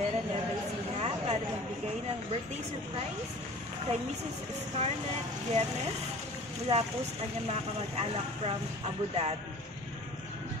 Nueva Ecija para magbigay ng birthday surprise kay Mrs. Scarlett Viernes mula po sa kanyang mga kamag-anak from Abu Dhabi.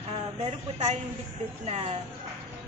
Ah, meron po tayong bitbit na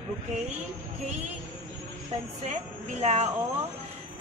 bouquet, cake, pansit, bilao,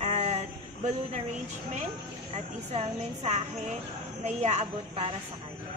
at balloon arrangement, at isang mensahe na iaabot para sa kanya.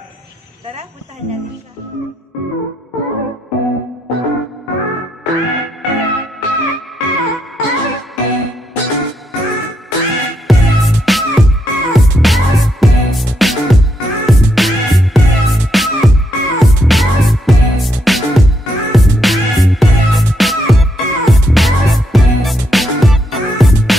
Tara, puntahan natin siya.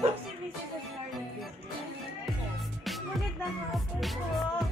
Si Mrs. Po.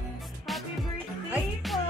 Happy birthday po.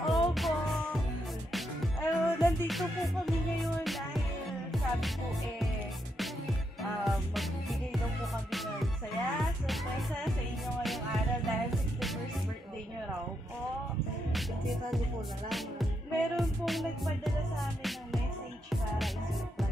Opo. Uh, nandito po kami ngayon dahil sabi po eh uh, magbibigay daw po kami ng saya, surpresa sa inyo ngayong araw dahil 61st birthday niyo raw po. Kita niyo po nalaman. Meron pong nagpadala sa amin ng message para i-surprise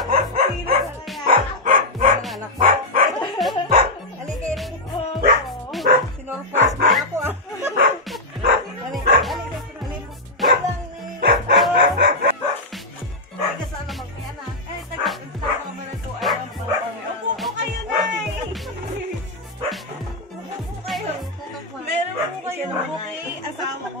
Meron po kayong bouquet. Asawa ko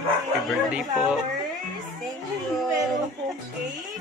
Happy birthday po. Thank you. Meron pong cake.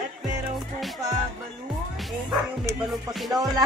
At meron pong pa-balloon. Thank you. May balon pa si Lola.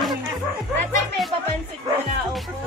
Tatay, may papansin mo na. Opo.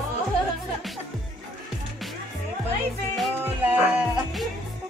May Ay, balon si baby. Lola. Po.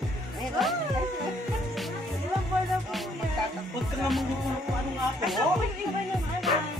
Huwag ka nga kung ano nga ako. po yung iba niyang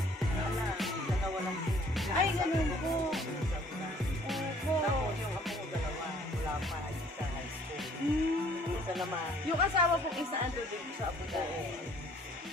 naman. Yung asawa pong isa ando din sa Abu Dhabi.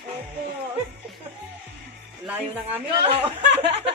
Opo. Layo ng amin ano.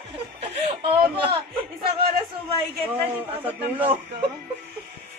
Opo. Isang oras sumaigit na Oo, di sa paabot ng bag ko.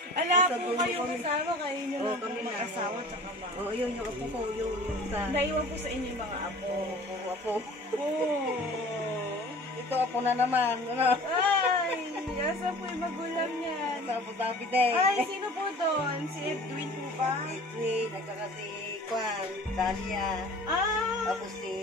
Ala Sa po kayong kasama, kayo Oo, lang po kami na. mag-asawa tsaka ma. Oo, yun yung apo ko. Yung isa. Naiwan po sa inyo yung mga apo. Oo, apo. Oh. Ito apo na naman. Ano? Ay, asa po yung magulang niyan? Abu Dhabi din. Ay, sino po doon? Si Edwin po ba? Edwin, nagkaka si Kwan, Dalia. Ah, Tapos si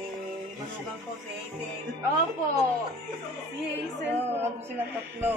Manugang ko, si Hazel. opo. Si Hazel po. ako silang tatlo.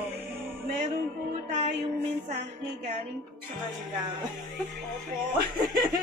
Meron po tayong mensahe galing po sa kanila. Opo.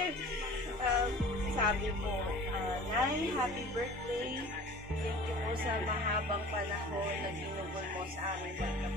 um, sabi po, uh, Nay, happy birthday. Thank you po sa mahabang panahon na ginugol mo sa aming magkapatid.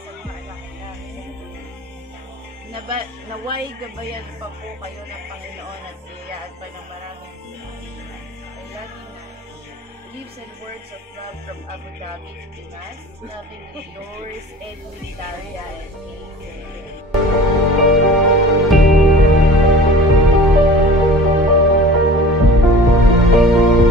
Pag-aalaga sa mga anak. Naba, naway gabayan pa po kayo ng Panginoon at iyayaan pa ng maraming I love you, Nay. Leaves and words of love from Abu Dhabi to Pinas. Lovingly yours, Edwin Daria and Hazel.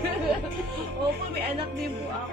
Opo, may anak din po ako.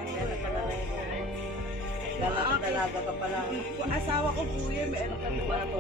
Dalaga-dalaga ka pa lang. Asawa ko po yan, may anak na po ako.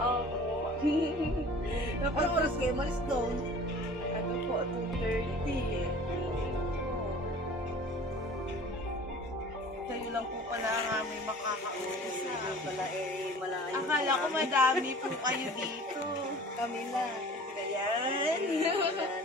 Opo. Anong oras kayo? Malis doon. Ano po, 2.30. Kayo lang po pala ang aming makakausap. Wala eh, malayo. Akala ko madami po kayo dito. Kami na. Ayan. Nanay.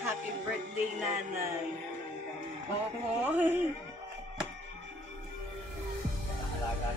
Happy birthday, nanay. Opo.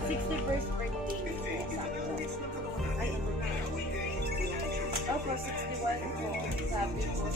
61st birthday. Ay, ano na. Opo, 61 po. Sabi po.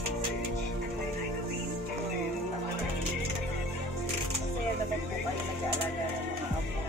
Masaya naman po kayo nag-aalaga ng mga amo.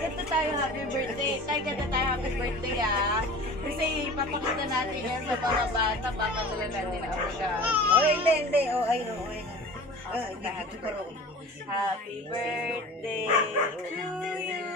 Kanta tayo happy birthday. Tay, kanta tayo happy birthday ah. Kasi ipapakita natin yan sa mga bata. Papatulan natin ang mga. Oh, hindi, hindi. Oh, ay, oh, ay. Ah, ko rin. Happy birthday to you.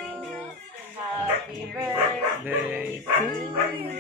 Happy birthday to you.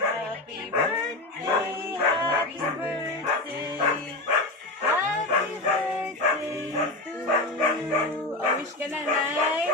Happy birthday, happy birthday. Happy birthday to you. Oh, wish ka na, Nay.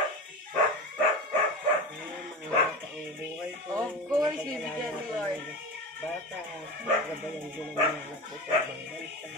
Gabayan din ang mga anak ko sa ibang bansa.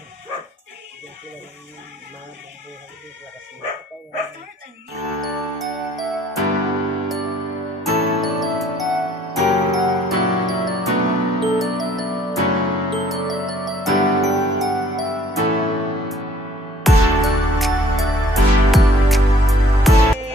Diyan sila ng mga buhay din sila kasi kaya.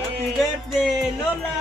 Happy birthday, Lola!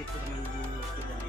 Birthday ko naman yung kailangan.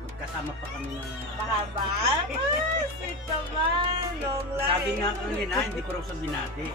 Magkasama pa kami ng Mahaba? Ah, sweet naman. Long life. Sabi nga ko nila, hindi ko raw sa binati.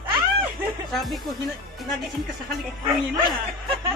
Sabi ko, hina, hinagising ka sa halik ko nila.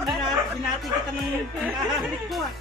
Bina- Binati kita ng nakahalik ko ah.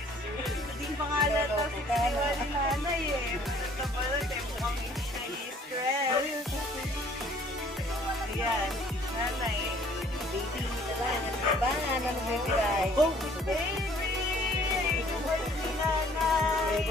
Hindi pa nga Tiwa ni nanay eh.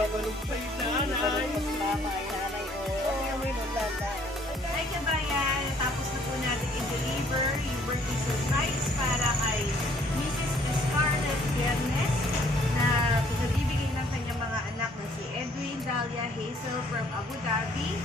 Babalik pa yung tapos na po natin i-deliver yung birthday surprise para kay Mrs. Scarlett Viernes na pinagbibigay ng kanyang mga anak na si Edwin, Dahlia, Hazel from Abu Dhabi.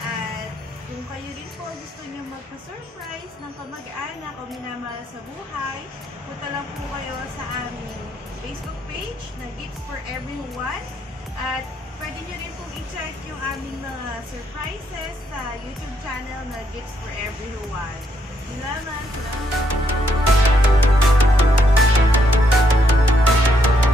At kung kayo rin po gusto niyo magpa-surprise ng kamag-anak o minamahal sa buhay, punta lang po kayo sa aming Facebook page na Gifts for Everyone. At pwede nyo rin pong i-check yung aming mga surprises sa YouTube channel na Gifts for Everyone. Salamat! Salamat!